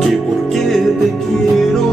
que por qué te quiero,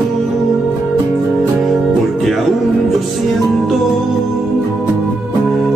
porque aún yo siento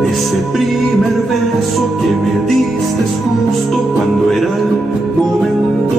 ese primer beso que me diste justo cuando era el momento.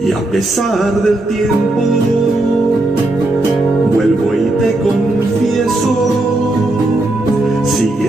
Y a pesar del tiempo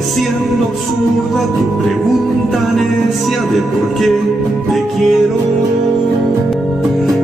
siendo absurda tu pregunta necia de por qué te quiero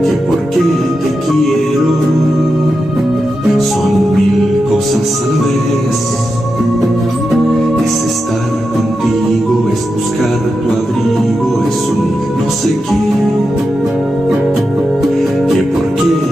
que por qué te quiero son mil cosas a la vez. Es estar contigo, es buscar tu abrigo, es un no sé qué. Que por qué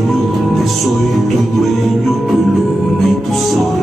donde soy tu dueño, tu luna y tu sol.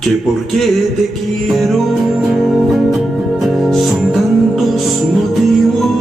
Que por qué te quiero son tantos motivos.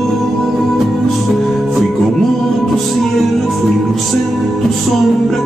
Fui como tu cielo, fui luz en tu sombra.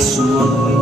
sua